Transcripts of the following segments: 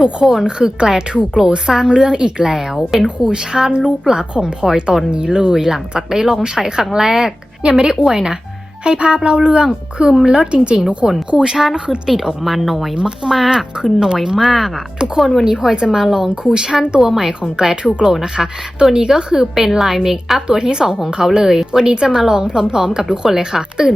ทุกคนคือแกลทูโกลสร้างเรื่องอีกแล้ว เป็นคูชั่นลูกหลักของพลอยตอนนี้เลย หลังจากได้ลองใช้ครั้งแรก ยังไม่ได้อวยนะ ให้ภาพเล่าเรื่องคือเลิศจริง ๆ ทุกคนคูชั่นคือติดออกมาน้อยมากๆ คือน้อยมากอะทุกคนวันนี้พลอยจะมาลองคูชั่นตัวใหม่ของ Glad to Glow นะคะ ตัวนี้ก็คือเป็นลายเมคอัพตัวที่ 2 ของเขาเลย วันนี้จะมาลองพร้อม ๆ กับทุกคนเลยค่ะ ตื่น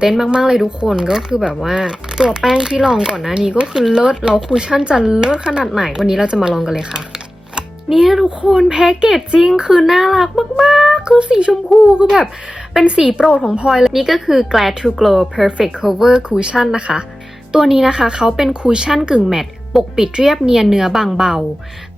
เต้นมากๆเลยทุกคนก็คือแบบว่า ตัวแป้งที่ลองก่อนหน้านี้ก็คือเลิศแล้วคูชั่นจะเลิศขนาดไหน วันนี้เราจะมาลองกันเลยค่ะ นี่ทุกคนแพ็กเกจจริงคือน่ารักมากๆ คือสีชมพูคือแบบ เป็นสีโปรดของพลอยเลยนี่ก็คือ Glad to Glow Perfect Cover Cushion นะคะ ตัวนี้นะคะเขาเป็นคูชั่นกึ่งแมตต์ปกปิดเรียบเนียนเนื้อบางเบา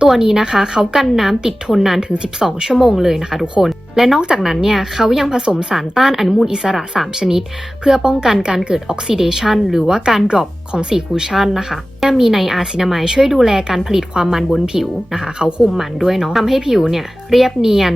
ตัวนี้นะคะเขากันน้ำติดทนนานถึง 12 ชั่วโมงเลยนะคะทุกคนและนอกจากนั้นเนี่ยเขายังผสมสารต้านอนุมูลอิสระ 3 ชนิด เพื่อป้องกันการเกิดออกซิเดชันหรือว่าการดรอปของสีคูชั่นนะคะมีในอาซินามายช่วยดูแลการผลิตความมันบนผิวนะคะเขาคุมมันด้วยเนาะทำให้ผิวเนี่ยเรียบเนียน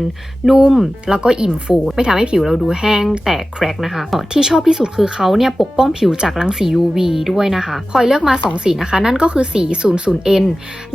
นุ่ม แล้วก็อิ่มฟู ไม่ทำให้ผิวเราดูแห้งแตกแครกนะคะ ที่ชอบที่สุดคือเขาเนี่ยปกป้องผิวจากรังสี UV ด้วยนะคะพลอยเลือกมา 2 สีนะคะ นั่นก็คือสี 00N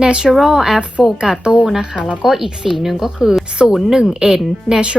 Natural Affogato นะคะ แล้วก็อีกสีหนึ่งก็คือ 01N Natural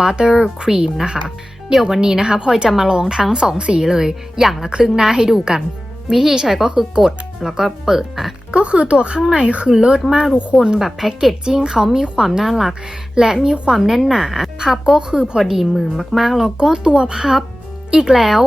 Butter Cream นะคะ เดี๋ยววันนี้นะคะพลอยจะมาลองทั้ง 2 สีเลย อย่างละครึ่งหน้าให้ดูกัน วิธีใช้ก็คือกดแล้วก็เปิดนะก็คือตัวข้างในคือเลิศมากทุกคนแบบแพ็กเกจจิ้งเขามีความน่ารัก และมีความแน่นหนา พับก็คือพอดีมือมากๆ แล้วก็ตัวพับอีกแล้ว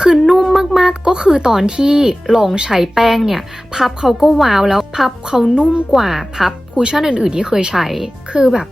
คือนุ่มมากๆก็คือตอนที่ลองใช้แป้งเนี่ย พับเขาก็วาวแล้วพับเขานุ่มกว่าพับคูชั่นอื่นๆที่เคยใช้ คือแบบ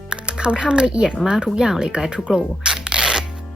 เขาทำละเอียดมากทุกอย่างเลยก a ทุกโล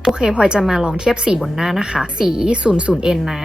โอเคพลอยจะมาลองเทียบสีบนหน้านะคะ สี 00N นะ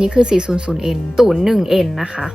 นี่คือ 400N 01N นะคะ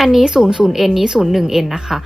อันนี้ 00N นี้ 01N นะคะ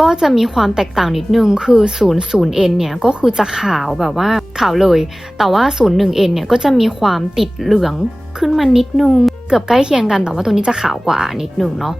ก็จะมีความแตกต่างนิดนึงคือ 00N เนี่ยก็คือจะขาวแบบว่าขาวเลย แต่ว่า 01N เนี่ยก็จะมีความติดเหลืองขึ้นมานิดนึง เกือบใกล้เคียงกันแต่ว่าตัวนี้จะขาวกว่านิดนึงเนาะ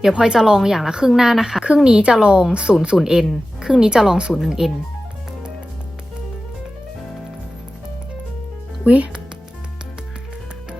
เดี๋ยวพลอยจะลองอย่างละครึ่งหน้านะคะ ครึ่งนี้จะลอง 00N ครึ่งนี้จะลอง 01N วิ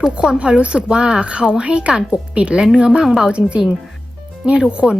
ทุกคนพลอยรู้สึกว่าเขาให้การปกปิดและเนื้อบางเบาจริง ๆ เนี่ยทุกคน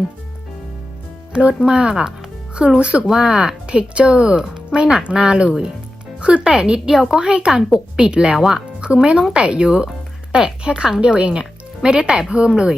เลิศมากอะคือรู้สึกว่า t e x t อร์ไม่หนักหน้าเลย คือแตะนิดเดียวก็ให้การปกปิดแล้วอะคือไม่ต้องแตะเยอะ แตะแค่ครั้งเดียวเองเนี่ย ไม่ได้แตะเพิ่มเลย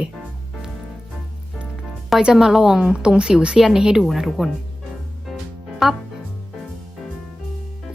ลอยจะมาลองตรงสิวเซียนนี้ให้ดูนะทุกคน ปั๊บ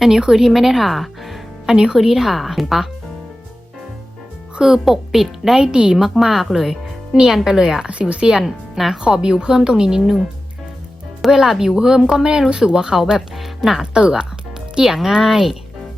อันนี้คือที่ไม่ได้ทา อันนี้คือที่ทา เห็นปะ คือปกปิดได้ดีมากๆเลย เนียนไปเลยอะสิวเซียนนะ ขอบิวเพิ่มตรงนี้นิดนึง เวลาบิวเพิ่มก็ไม่ได้รู้สึกว่าเขาแบบหนาเตอะเกี่ยง่าย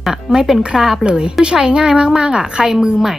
อะไม่เป็นคราบเลย คือใช้ง่ายมากๆอะใครมือใหม่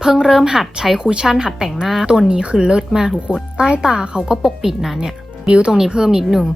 เพิ่งเริ่มหัดใช้คุชชั่นหัดแต่งหน้า ตัวนี้คือเลิศมากทุกคน ใต้ตาเขาก็ปกปิดนะเนี่ย บิวตรงนี้เพิ่มนิดนึง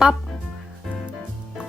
ปั๊บ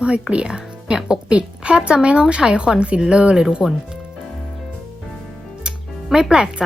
ค่อยเกลี่ยเนี่ยปกปิด แทบจะไม่ต้องใช้คอนซีลเลอร์เลยทุกคน ไม่แปลกใจ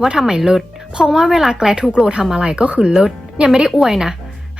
ว่าทำไมเลิศเพราะว่าเวลาแกลทูโกลทำอะไรก็คือเลิศเนี่ยไม่ได้อวยนะ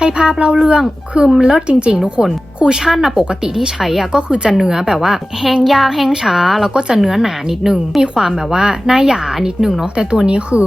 ให้ภาพเล่าเรื่องคือเลิศจริง ๆ ทุกคน คูชั่นนะปกติที่ใช้อะก็คือจะเนื้อแบบว่าแห้งยากแห้งช้า แล้วก็จะเนื้อหนานิดนึง มีความแบบว่าหน้าหยานิดนึงเนาะแต่ตัวนี้คือ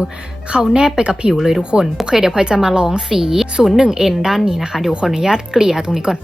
เขาแนบไปกับผิวเลยทุกคนโอเคเดี๋ยวพลอยจะมาลองสี 01N ด้านนี้นะคะ เดี๋ยวขออนุญาตเกลี่ยตรงนี้ก่อน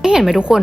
ไม่เห็นไหมทุกคน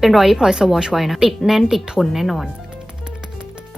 เป็นรอยที่พลอยสวอชไว้นะติดแน่นติดทนแน่นอน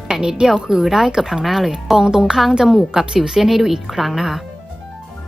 แค่นิดเดียวคือได้เกือบทั้งหน้าเลยมองตรงข้างจมูกกับสิวเซียนให้ดูอีกครั้งนะคะ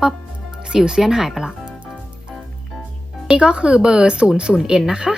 ปั๊บสิวเซียนหายไปละ นี่ก็คือเบอร์ 00N นะคะ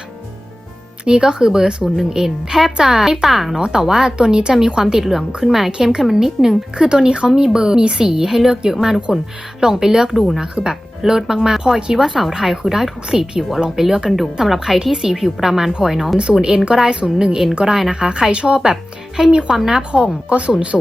นี่ก็คือเบอร์ 01N แทบจะไม่ต่างเนาะ แต่ว่าตัวนี้จะมีความติดเหลืองขึ้นมาเข้มขึ้นมานิดนึง คือตัวนี้เขามีเบอร์มีสีให้เลือกเยอะมากทุกคน ลองไปเลือกดูนะ คือแบบเลิศมากๆพลอยคิดว่าสาวไทยคือได้ทุกสีผิวอะลองไปเลือกกันดูสำหรับใครที่สีผิวประมาณพลอยเนาะ 0N ก็ได้ 01N ก็ได้นะคะ ใครชอบแบบให้มีความหน้าผ่องก็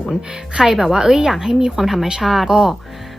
00ใครแบบว่าเอ้ยอยากให้มีความธรรมชาติก็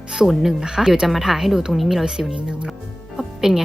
01นะคะ เดี๋ยวจะมาถ่ายให้ดูตรงนี้มีรอยสิวนิดนึงเป็นไง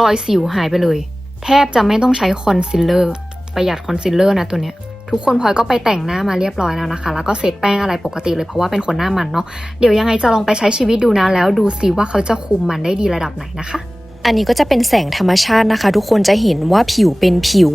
รอยสิวหายไปเลย แทบจะไม่ต้องใช้คอนซีลเลอร์ ประหยัดคอนซีลเลอร์นะตัวเนี้ยทุกคนพลอยก็ไปแต่งหน้ามาเรียบร้อยแล้วนะคะ แล้วก็เซตแป้งอะไรปกติเลยเพราะว่าเป็นคนหน้ามันเนาะเดี๋ยวยังไงจะลองไปใช้ชีวิตดูนะแล้วดูซิว่าเขาจะคุมมันได้ดีระดับไหนนะคะ อันนี้ก็จะเป็นแสงธรรมชาตินะคะ ทุกคนจะเห็นว่าผิวเป็นผิว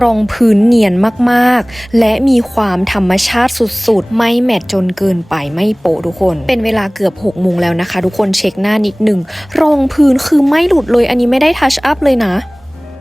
รองพื้นเนียนมากๆ และมีความธรรมชาติสุดๆ ไม่แมตจนเกินไปไม่โปะทุกคน เป็นเวลาเกือบ6โมงแล้วนะคะ ทุกคนเช็คหน้านิดหนึ่งรองพื้นคือไม่หลุดเลย อันนี้ไม่ได้ทัชอัพเลยนะ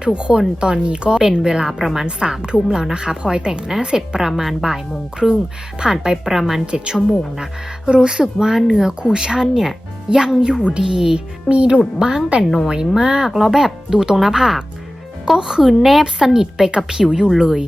ทุกคนตอนนี้ก็เป็นเวลาประมาณ3ามทุ่มแล้วนะคะพลอยแต่งหน้าเสร็จประมาณบ่ายโมงครึ่ง ผ่านไปประมาณ 7 ชั่วโมงนะ รู้สึกว่าเนื้อคูชั่นเนี่ยยังอยู่ดี มีหลุดบ้างแต่น้อยมาก แล้วแบบดูตรงหน้าผาก ก็คือแนบสนิทไปกับผิวอยู่เลย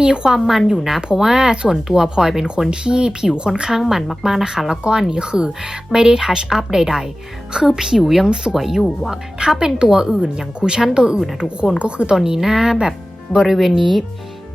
มีความมันอยู่นะ เพราะว่าส่วนตัวพลอยเป็นคนที่ผิวค่อนข้างมันมากๆนะคะ แล้วก็อันนี้คือไม่ได้ทัชอัพใด ๆ คือผิวยังสวยอยู่อะถ้าเป็นตัวอื่นอย่างคูชั่นตัวอื่นนะทุกคนก็คือตอนนี้หน้าแบบบริเวณนี้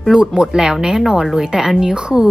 หลุดหมดแล้วแน่นอนเลย แต่อันนี้คือ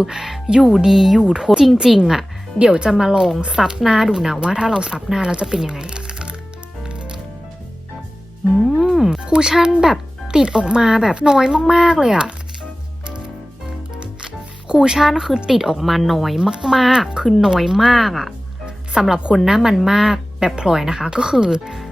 อยู่ดีอยู่ทนจริง ๆอะเดี๋ยวจะมาลองซับหน้าดูนะว่าถ้าเราซับหน้าแล้วจะเป็นยังไง อืมคูชั่นแบบ ติดออกมาแบบน้อยมากๆเลยอะคูชั่นคือติดออกมาน้อยมาก ๆ คือน้อยมากอะสำหรับคนหน้ามันมากแบบพลอยนะคะ ก็คือ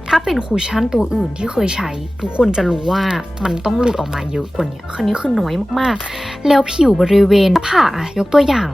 ถ้าเป็นคูชั่นตัวอื่นที่เคยใช้ ทุกคนจะรู้ว่ามันต้องหลุดออกมาเยอะกว่านี้คันนี้คือน้อยมากๆ แล้วผิวบริเวณหน้าผากอะยกตัวอย่าง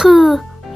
คือ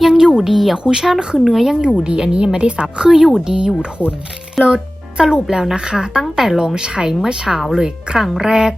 ยังอยู่ดีอะคูชั่นคือเนื้อยังอยู่ดี อันนี้ยังไม่ได้ซับคืออยู่ดีอยู่ทนเลิศ สรุปแล้วนะคะ ตั้งแต่ลองใช้เมื่อเช้าเลยครั้งแรก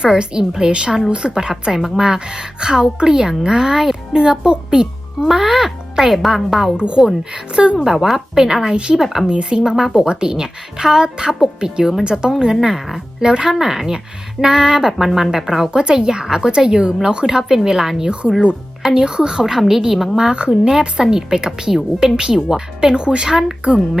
first impression รู้สึกประทับใจมากๆ เขาเกลี่ยง่าย เนื้อปกปิดมาก แต่บางเบาทุกคน ซึ่งแบบว่าเป็นอะไรที่แบบ amazing มากๆ ปกติเนี่ย ถ้าถ้าปกปิดเยอะมันจะต้องเนื้อหนา แล้วถ้าหนาเนี่ย หน้าแบบมันๆ แบบเราก็จะหยาก็จะเยิมแล้วคือถ้าเป็นเวลานี้คือหลุดอันนี้คือเขาทำได้ดีมากๆ คือแนบสนิทไปกับผิว เป็นผิวอะเป็นคูชั่นกึ่งแม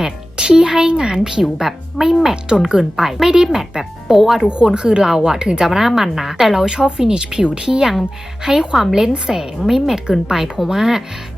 ต ที่ให้งานผิวแบบไม่แมตต์จนเกินไป ไม่ได้แมตต์แบบโป๊ะอะทุกคนคือเราอะถึงจะหน้ามันนะ แต่เราชอบฟินิชผิวที่ยังให้ความเล่นแสงไม่แมตต์เกินไป เพราะว่า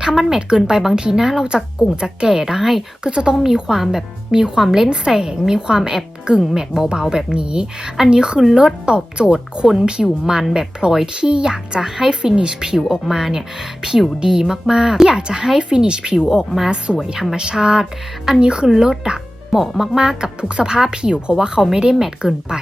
ถ้ามันแมตต์เกินไปบางทีหน้าเราจะกุ่งจะแก่ได้ ก็จะต้องมีความแบบมีความเล่นแสง มีความแอบ กึ่งแมตต์เบาๆแบบนี้ อันนี้คือเลิศตอบโจทย์คนผิวมันแบบพลอยที่อยากจะให้ฟินิชผิวออกมาเนี่ย ผิวดีมากๆ อยากจะให้ฟินิชผิวออกมาสวยธรรมชาติ อันนี้คือเลิศอะเหมาะมากๆกับทุกสภาพผิว เพราะว่าเขาไม่ได้แมตต์เกินไป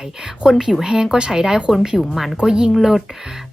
คนผิวแห้งก็ใช้ได้คนผิวมันก็ยิ่งเลิศ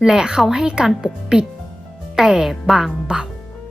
และเขาให้การปกปิดแต่บางเบา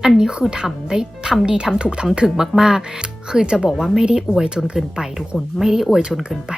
อันนี้คือทำได้ทำดีทำถูกทำถึงมาก ๆ คือจะบอกว่าไม่ได้อวยจนเกินไปทุกคนไม่ได้อวยจนเกินไป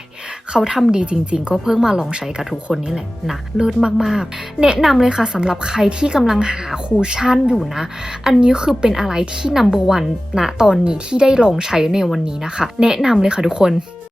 เขาทำดีจริง ๆ ก็เพิ่งมาลองใช้กับทุกคนนี่แหละนะเลิศมากๆ แนะนำเลยค่ะสำหรับใครที่กำลังหาคูชั่นอยู่นะ อันนี้คือเป็นอะไรที่ number one ณตอนนี้ที่ได้ลองใช้ในวันนี้นะคะ แนะนำเลยค่ะทุกคน